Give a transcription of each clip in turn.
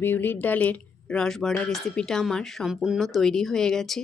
বিউলির ডালের রস বড়া রেসিপিটা আমার সম্পূর্ণ তৈরি হয়ে গেছে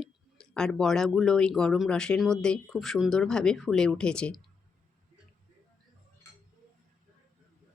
আর বড়াগুলো ওই গরম রসের মধ্যে খুব সুন্দরভাবে ফুলে উঠেছে।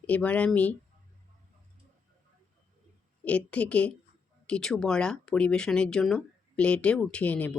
এবার আমি এর থেকে কিছু বড়া পরিবেশনের জন্য প্লেটে উঠিয়ে নেব।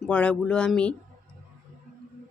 বড়াগুলো আমি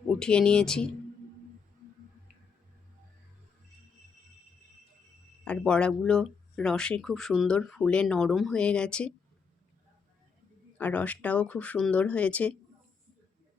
উঠিয়ে নিয়েছি। আর বড়াগুলো রসে খুব সুন্দর ফুলে নরম হয়ে গেছে। আর রসটাও খুব সুন্দর হয়েছে।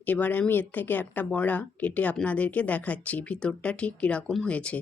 এবার আমি এর থেকে একটা বড়া কেটে আপনাদেরকে দেখাচ্ছি, ভিতরটা ঠিক কীরকম হয়েছে।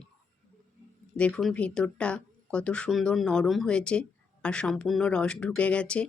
দেখুন ভিতরটা কত সুন্দর নরম হয়েছে আর সম্পূর্ণ রস ঢুকে গেছে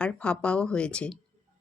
আর ফাঁপাও হয়েছে।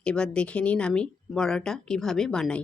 এবার দেখে নিন আমি বড়াটা কীভাবে বানাই।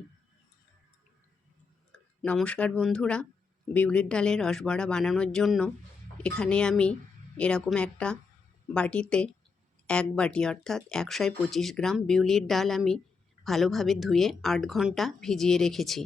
নমস্কার বন্ধুরা বিউলির ডালের রসবড়া বানানোর জন্য এখানে আমি এরকম একটা বাটিতে এক বাটি অর্থাৎ একশো পঁচিশ গ্রাম বিউলির ডাল আমি ভালোভাবে ধুয়ে আট ঘণ্টা ভিজিয়ে রেখেছি।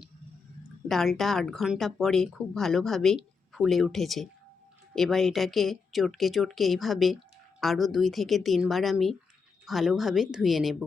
ডালটা আট ঘণ্টা পরে খুব ভালোভাবেই ফুলে উঠেছে। এবার এটাকে চটকে চটকে এইভাবে আরও দুই থেকে তিনবার আমি ভালোভাবে ধুয়ে নেব।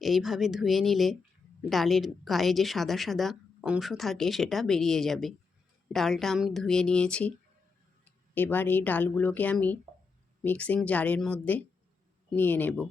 এইভাবে ধুয়ে নিলে ডালের গায়ে যে সাদা সাদা অংশ থাকে সেটা বেরিয়ে যাবে। ডালটা আমি ধুয়ে নিয়েছি। এবার এই ডালগুলোকে আমি মিক্সিং জারের মধ্যে নিয়ে নেব।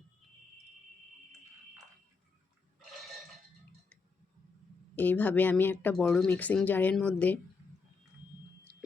এইভাবে আমি একটা বড় মিক্সিং জারের মধ্যে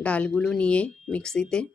ডালগুলো নিয়ে মিক্সিতে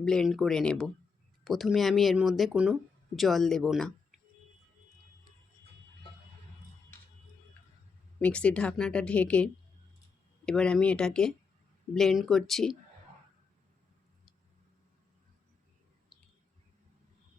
ব্লেন্ড করে নেব। প্রথমে আমি এর মধ্যে কোনো জল দেব না। মিক্সির ঢাকনাটা ঢেকে এবার আমি এটাকে ব্লেন্ড করছি।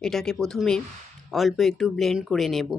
এটাকে প্রথমে অল্প একটু ব্লেন্ড করে নেব।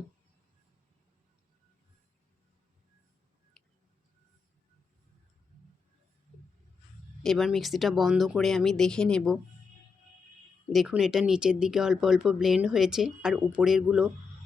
এবার মিক্সিটা বন্ধ করে আমি দেখে নেব। দেখুন, এটা নিচের দিকে অল্প অল্প ব্লেন্ড হয়েছে আর উপরেরগুলো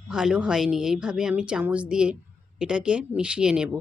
ভালো হয়নি। এইভাবে আমি চামচ দিয়ে এটাকে মিশিয়ে নেব।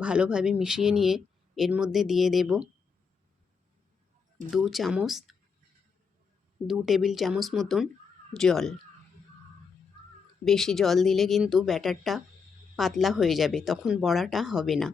ভালোভাবে মিশিয়ে নিয়ে এর মধ্যে দিয়ে দেব দু চামচ, দু টেবিল চামচ মতন জল। বেশি জল দিলে কিন্তু ব্যাটারটা পাতলা হয়ে যাবে, তখন বড়াটা হবে না।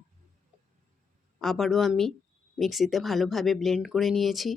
আবারও আমি মিক্সিতে ভালোভাবে ব্লেন্ড করে নিয়েছি।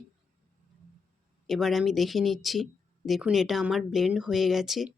এবার আমি দেখে নিচ্ছি, দেখুন এটা আমার ব্লেন্ড হয়ে গেছে।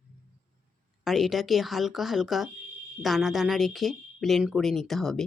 আর এটাকে হালকা হালকা দানা দানা রেখে ব্লেন্ড করে নিতে হবে।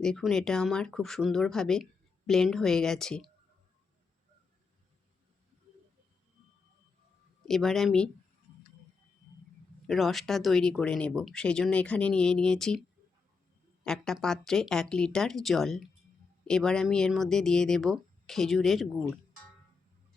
দেখুন, এটা আমার খুব সুন্দরভাবে ব্লেন্ড হয়ে গেছে। এবার আমি রসটা তৈরি করে নেব। সেই জন্য এখানে নিয়ে নিয়েছি একটা পাত্রে এক লিটার জল। এবার আমি এর মধ্যে দিয়ে দেব খেজুরের গুড়।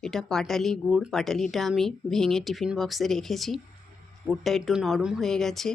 এটা পাটালি গুড়। পাটালিটা আমি ভেঙে টিফিন বক্সে রেখেছি। গুড়টা একটু নরম হয়ে গেছে।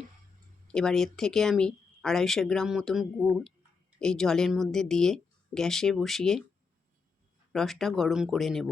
এবার এর থেকে আমি আড়াইশো গ্রাম মতন গুড় এই জলের মধ্যে দিয়ে গ্যাসে বসিয়ে রসটা গরম করে নেব।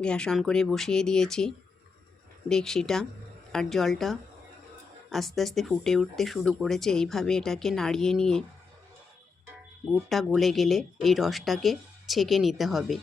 গ্যাস অন করে বসিয়ে দিয়েছি। ডেকসিটা আর জলটা আস্তে আস্তে ফুটে উঠতে শুরু করেছে। এইভাবে এটাকে নাড়িয়ে নিয়ে গুড়টা গলে গেলে এই রসটাকে ছেঁকে নিতে হবে।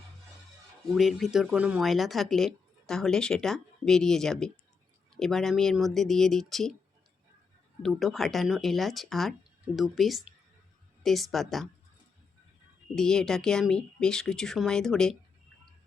গুড়ের ভিতর কোনো ময়লা থাকলে তাহলে সেটা বেরিয়ে যাবে। এবার আমি এর মধ্যে দিয়ে দিচ্ছি দুটো ফাটানো এলাচ আর দু পিস তেজপাতা। দিয়ে এটাকে আমি বেশ কিছু সময় ধরে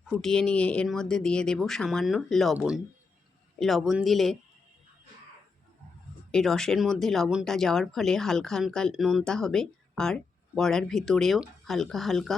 ফুটিয়ে নিয়ে এর মধ্যে দিয়ে দেব সামান্য লবণ। লবণ দিলে এই রসের মধ্যে লবণটা যাওয়ার ফলে হালকা হালকা নোনতা হবে আর বড়ার ভিতরেও হালকা হালকা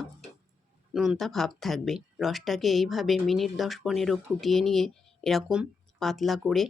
নোনতা ভাব থাকবে। রসটাকে এইভাবে মিনিট দশ পনেরো ফুটিয়ে নিয়ে এরকম পাতলা করে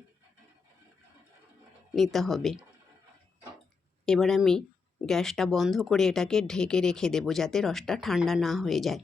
নিতে হবে। এবার আমি গ্যাসটা বন্ধ করে এটাকে ঢেকে রেখে দেবো যাতে রসটা ঠান্ডা না হয়ে যায়।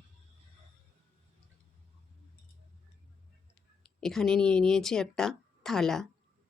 এখানে নিয়ে নিয়েছি একটা থালা।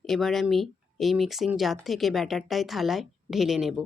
এবার আমি এই মিক্সিং জার থেকে ব্যাটারটাই থালায় ঢেলে নেব।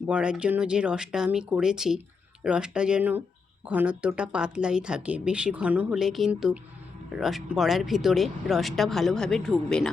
বড়ার জন্য যে রসটা আমি করেছি, রসটা যেন ঘনত্বটা পাতলাই থাকে। বেশি ঘন হলে কিন্তু রস, বড়ার ভিতরে রসটা ভালোভাবে ঢুকবে না।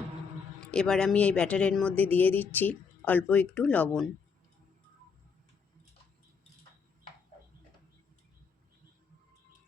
এবার আমি এই ব্যাটারের মধ্যে দিয়ে দিচ্ছি অল্প একটু লবণ।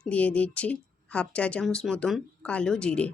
দিয়ে দিচ্ছি হাফ চা চামচ মতন কালো জিরে।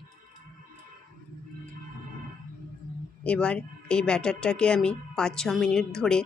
এবার এই ব্যাটারটাকে আমি পাঁচ ছ মিনিট ধরে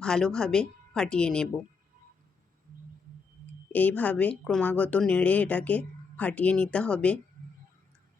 ভালোভাবে ফাটিয়ে নেব। এইভাবে ক্রমাগত নেড়ে এটাকে ফাটিয়ে নিতে হবে।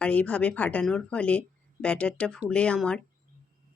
আর এইভাবে ফাটানোর ফলে ব্যাটারটা ফুলে আমার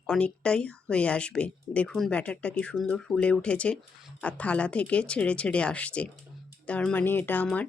অনেকটাই হয়ে আসবে। দেখুন ব্যাটারটা কি সুন্দর ফুলে উঠেছে আর থালা থেকে ছেড়ে ছেড়ে আসছে। তার মানে এটা আমার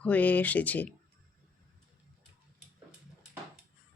হয়ে এসেছে।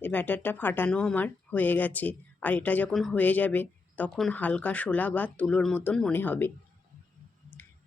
এই ব্যাটারটা ফাটানো আমার হয়ে গেছে। আর এটা যখন হয়ে যাবে তখন হালকা শোলা বা তুলোর মতন মনে হবে।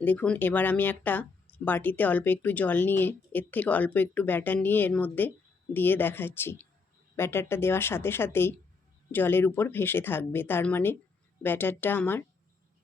দেখুন, এবার আমি একটা বাটিতে অল্প একটু জল নিয়ে, এর থেকে অল্প একটু ব্যাটার নিয়ে এর মধ্যে দিয়ে দেখাচ্ছি। ব্যাটারটা দেওয়ার সাথে সাথেই জলের উপর ভেসে থাকবে। তার মানে ব্যাটারটা আমার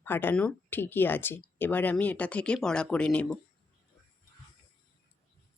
ফাটানো ঠিকই আছে। এবার আমি এটা থেকে বড়া করে নেব।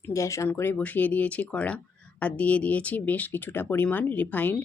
গ্যাস অন করে বসিয়ে দিয়েছি কড়া, আর দিয়ে দিয়েছি বেশ কিছুটা পরিমাণ রিফাইন্ড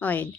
অয়েল।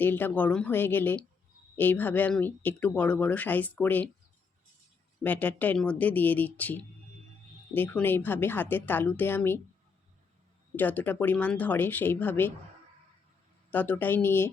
তেলটা গরম হয়ে গেলে এইভাবে আমি একটু বড় বড় সাইজ করে ব্যাটারটা এর মধ্যে দিয়ে দিচ্ছি। দেখুন এইভাবে হাতের তালুতে আমি যতটা পরিমাণ ধরে সেইভাবে ততটাই নিয়ে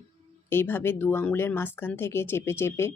এইভাবে দু আঙুলের মাঝখান থেকে চেপে চেপে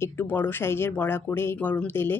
একটু বড় সাইজের বড়া করে এই গরম তেলে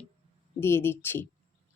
দিয়ে দিচ্ছি।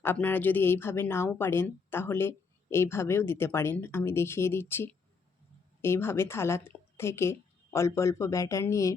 আপনারা যদি এইভাবে নাও পারেন তাহলে এইভাবেও দিতে পারেন। আমি দেখিয়ে দিচ্ছি। এইভাবে থালা থেকে অল্প অল্প ব্যাটার নিয়ে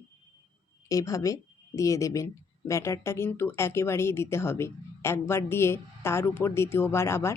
এইভাবে দিয়ে দেবেন। ব্যাটারটা কিন্তু একেবারেই দিতে হবে। একবার দিয়ে তার উপর দ্বিতীয়বার আবার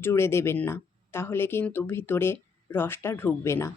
জুড়ে দেবেন না। তাহলে কিন্তু ভিতরে রসটা ঢুকবে না।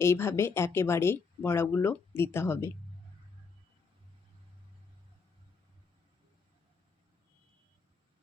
এইভাবে একেবারেই বড়াগুলো দিতে হবে।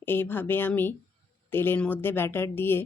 এইভাবে আমি তেলের মধ্যে ব্যাটার দিয়ে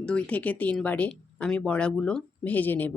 দুই থেকে তিনবারে আমি বড়াগুলো ভেজে নেব।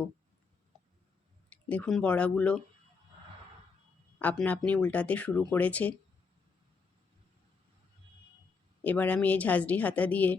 দেখুন বড়াগুলো আপনা আপনি উল্টাতে শুরু করেছে। এবার আমি এই ঝাঁঝরি হাতা দিয়ে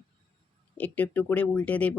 একটু একটু করে উল্টে দেব।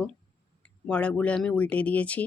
বড়াগুলো আমি উল্টে দিয়েছি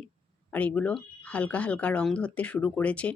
আর এগুলো হালকা হালকা রং ধরতে শুরু করেছে।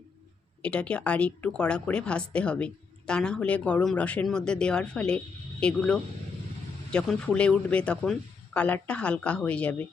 এটাকে আর একটু কড়া করে ভাজতে হবে। তা না হলে গরম রসের মধ্যে দেওয়ার ফলে এগুলো যখন ফুলে উঠবে তখন কালারটা হালকা হয়ে যাবে।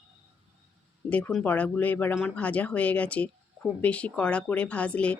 দেখুন বড়াগুলো এবার আমার ভাজা হয়ে গেছে। খুব বেশি কড়া করে ভাজলে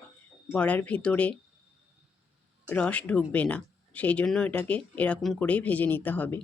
বড়ার ভিতরে রস ঢুকবে না। সেই জন্য এটাকে এরকম করেই ভেজে নিতে হবে।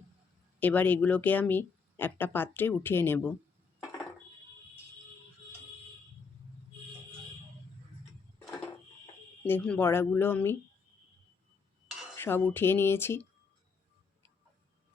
এবার এগুলোকে আমি একটা পাত্রে উঠিয়ে নেব। দেখুন বড়াগুলো আমি সব উঠিয়ে নিয়েছি।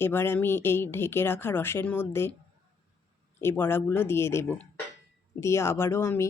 এবার আমি এই ঢেকে রাখা রসের মধ্যে এই বড়াগুলো দিয়ে দেব। দিয়ে আবারও আমি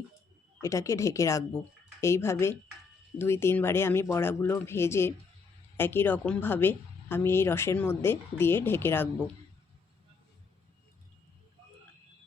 এটাকে ঢেকে রাখব। এইভাবে দুই তিনবারে আমি বড়াগুলো ভেজে একই রকমভাবে আমি এই রসের মধ্যে দিয়ে ঢেকে রাখব।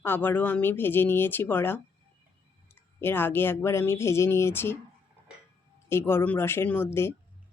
আবারও আমি ভেজে নিয়েছি বড়া। এর আগে একবার আমি ভেজে নিয়েছি এই গরম রসের মধ্যে।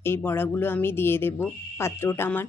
এই বড়াগুলো আমি দিয়ে দেব। পাত্রটা আমার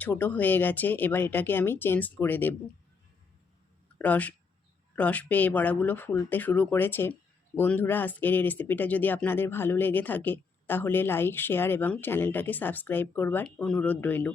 ছোট হয়ে গেছে, এবার এটাকে আমি চেঞ্জ করে দেব। রস রস পেয়ে বড়াগুলো ফুলতে শুরু করেছে। বন্ধুরা, আজকের এই রেসিপিটা যদি আপনাদের ভালো লেগে থাকে, তাহলে লাইক শেয়ার এবং চ্যানেলটাকে সাবস্ক্রাইব করবার অনুরোধ রইল।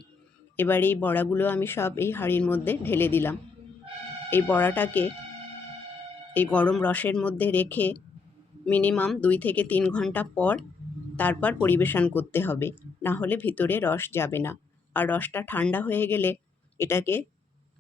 এবার এই বড়াগুলো আমি সব এই হাঁড়ির মধ্যে ঢেলে দিলাম। এই বড়াটাকে এই গরম রসের মধ্যে রেখে মিনিমাম দুই থেকে তিন ঘণ্টা পর তারপর পরিবেশন করতে হবে। না হলে ভিতরে রস যাবে না। আর রসটা ঠান্ডা হয়ে গেলে এটাকে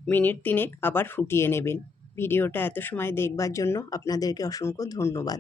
মিনিট তিনেক আবার ফুটিয়ে নেবেন। ভিডিওটা এত সময় দেখবার জন্য আপনাদেরকে অসংখ্য ধন্যবাদ।